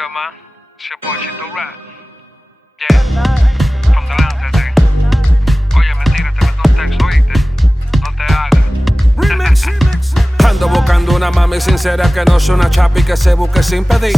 good, man? It's your boy Chito Rap. Yeah, una mami sincera que no sea una chapi que se busque sin pedir.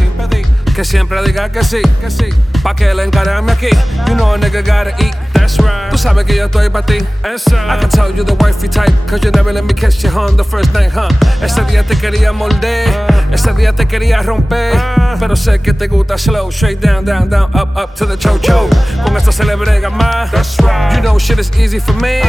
Que siempre diga que sí, que sí. Pa' que le encarame aquí. You know a nigga gotta eat. That's right. Tú sabes que yo estoy pa' ti. I can tell you the wifey type, cause you never let me kiss your on the first night, huh? Ese día te quería morder, ese día te quería romper. Pero sé que te gusta slow, straight down, down, down, up, up to the chocho. Con esto se le brega más. That's right. You know shit is easy for me.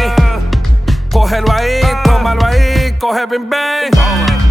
Cógelo ahí, tómalo ahí, coge bim bang.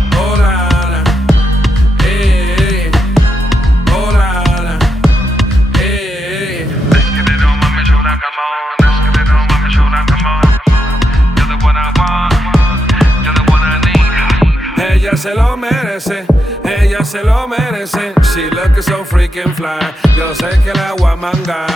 Merece, ella se lo merece. She looking so freaking fly. Yo sé que la guamanga.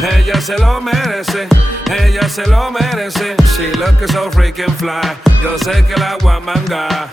Ella se lo merece, ella se lo merece. She looking so freaking fly. Yo sé que la guamanga.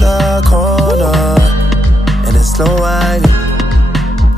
The corner and it's slow whining.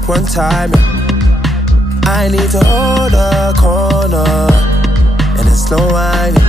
One time, I need to hold the corner and it's slow whining.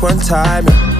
One time.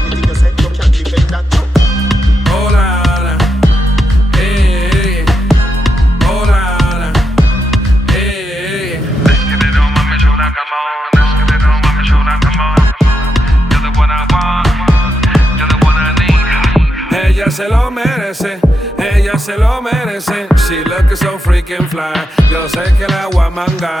Se lo merece, ella se lo merece. She looking so freaking fly. Yo sé que la guamanga.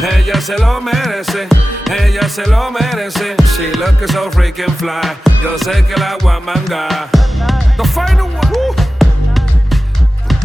Ella se lo merece, ella se lo merece. She looking so freaking fly. Yo sé que la guamanga. The final one.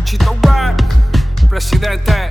Chito Rap, presidente.